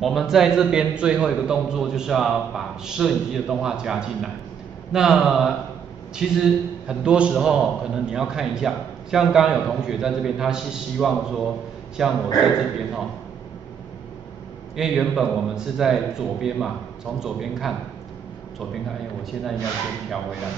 我们在这边最后一个动作就是要把摄影机的动画加进来。那其实很多时候可能你要看一下，像刚刚有同学在这边，他是希望说，像我在这边哈，因为原本我们是在左边嘛，从左边看，左边看，哎，我现在应该先调回来，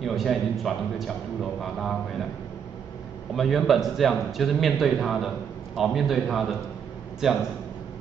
因为我现在已经转一个角度了，我把它拉回来。我们原本是这样子，就是面对它的，哦，面对它的。这样子，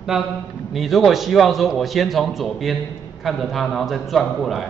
那你如果希望说，我先从左边看着它，然后再转过来，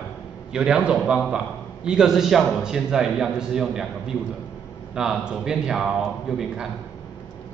有两种方法，一个是像我现在一样，就是用两个 view 的，那左边调，右边看，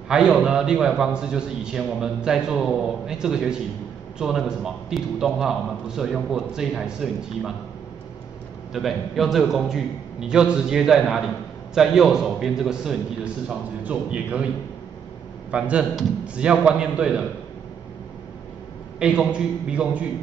还有呢，另外方式就是以前我们在做，哎，这个学期做那个什么地图动画，我们不是有用过这一台摄影机吗？对不对？用这个工具，你就直接在哪里，在右手边这个摄影机的视窗直接做也可以。反正只要观念对了，A 工具、B 工具，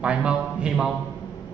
白猫、黑猫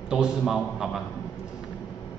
都是猫，好吗？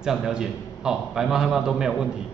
这样了解，好，白猫黑猫都没有问题。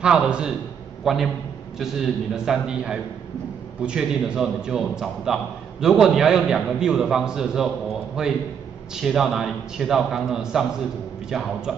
怕的是观念，就是你的三 D 还不确定的时候，你就找不到。如果你要用两个六的方式的时候，我会切到哪里？切到刚刚的上视图比较好转，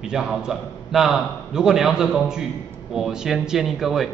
比较好转。那如果你要这个工具，我先建议各位。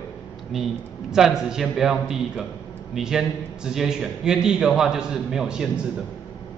你暂时先不要用第一个，你先直接选，因为第一个的话就是没有限制的，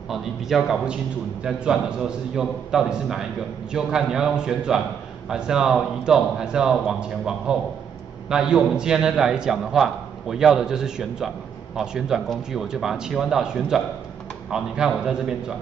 哦，你比较搞不清楚你在转的时候是用到底是哪一个，你就看你要用旋转，还是要移动，还是要往前往后。那以我们今天来讲的话，我要的就是旋转嘛，好，旋转工具我就把它切换到旋转。好，你看我在这边转，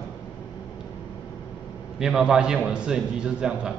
你有没有发现我的摄影机就是这样转？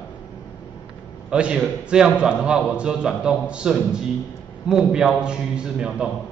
而且这样转的话，我只有转动摄影机。目标区是没有动，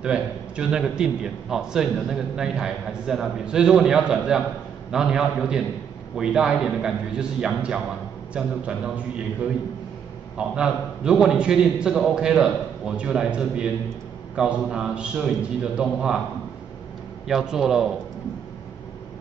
对不对？就是那个定点，哦，摄影的那个那一台还是在那边。所以如果你要转这样，然后你要有点伟大一点的感觉，就是仰角嘛，这样就转上去也可以。好，那如果你确定这个 OK 了，我就来这边告诉他摄影机的动画要做喽，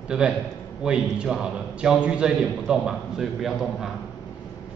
对不对？位移就好了，焦距这一点不动嘛，所以不要动它，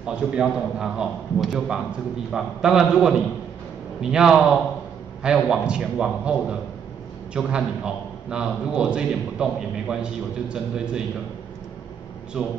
好，就不要动它哈。我就把这个地方，当然如果你你要还有往前往后的，就看你哦。那如果这一点不动也没关系，我就针对这一个做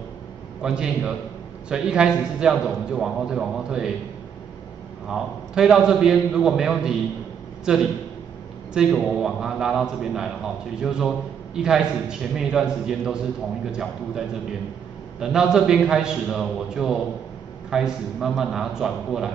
关键一个。所以一开始是这样子，我们就往后退，往后退。好，推到这边如果没问题，这里这个我往它拉到这边来了哈。也就是说，一开始前面一段时间都是同一个角度在这边，等到这边开始了，我就开始慢慢拿转过来。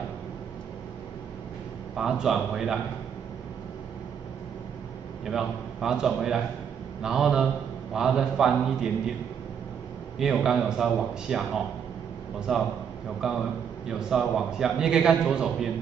把它转回来，有没有？把它转回来，然后呢，把它再翻一点点，因为我刚刚有稍微往下哦，我稍微有刚刚有稍微往下，你也可以看左手边，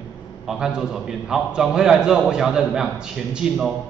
好看左手边。好，转回来之后，我想要再怎么样前进哦，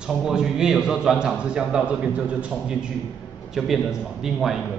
冲过去，因为有时候转场是像到这边之后就冲进去，就变成什么？另外一个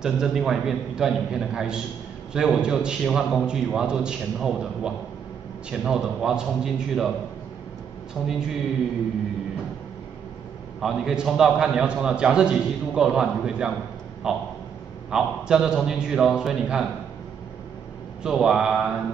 真正另外一遍一段影片的开始，所以我就切换工具，我要做前后的哇。前后的，我要冲进去了，冲进去，好，你可以冲到看你要冲到，假设解析度够的话，你就可以这样，好，好，这样就冲进去喽。所以你看，做完，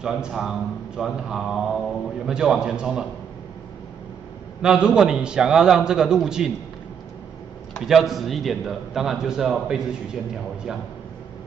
转场，转好，有没有就往前冲了？那如果你想要让这个路径比较直一点的，当然就是要背值曲线调一下，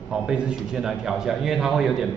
好，背值曲线来调一下，因为它会有点。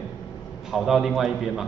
跑到另外一边嘛，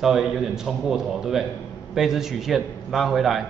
稍微有点冲过头，对不对？背值曲线拉回来，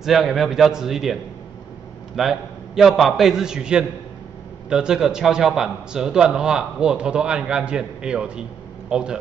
这样有没有比较直一点？来，要把背值曲线的这个跷跷板折断的话，我偷偷按一个按键 Alt Alt，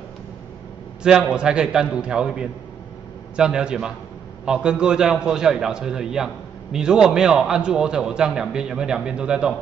这样我才可以单独调一边，这样了解吗？好，跟各位在用 Photoshop 里打吹的一样，你如果没有按住 Alt，我这样两边有没有两边都在动？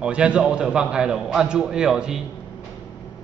我现在是 Alt 放开了，我按住 Alt。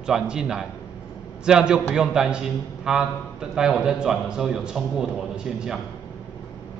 转进来，这样就不用担心它待会儿在转的时候有冲过头的现象，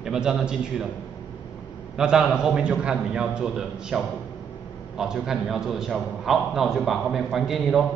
有没有这样进去了？那当然了，后面就看你要做的效果，好，就看你要做的效果。好，那我就把后面还给你喽。